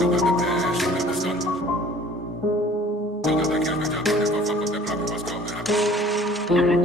All right.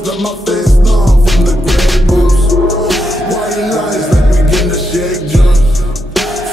Let that my face numb from the grey boots White lies that begin to shake jumps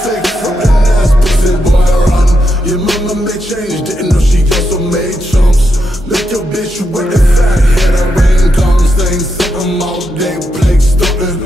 Fake fucking ass pussy boy run. Your mama may change, didn't know she so made chumps Make your bitch with a fat head of rain comes Ain't something all day, plague stunting.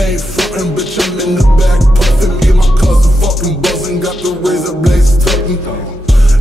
Ain't frontin', bitch I'm in the back puffin' Me and my cousin fucking buzzin' Got the razor blades tuckin'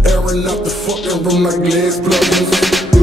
Airing out the fucking room like legs plugging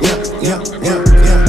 yeah, yeah, yeah, yeah.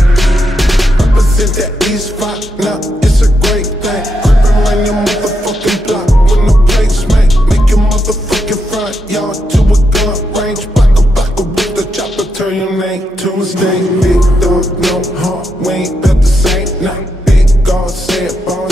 Represent that East Rock, now it's a great thing. Creeping around your motherfucking block with no placement. Make your motherfucking front yard to a gun range. Back a back a with the chopper, turn your name to a stain. Big dog, no heart, we ain't built the same. Nah, big God said bones,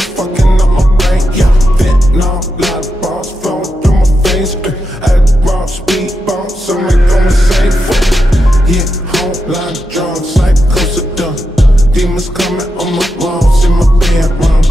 Demons coming on my walls in my bedroom.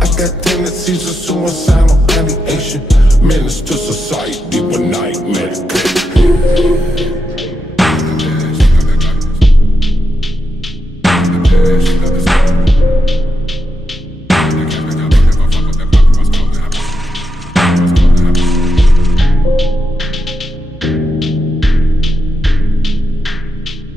I got tendencies of suicidal ideation. Menace to society with night medication.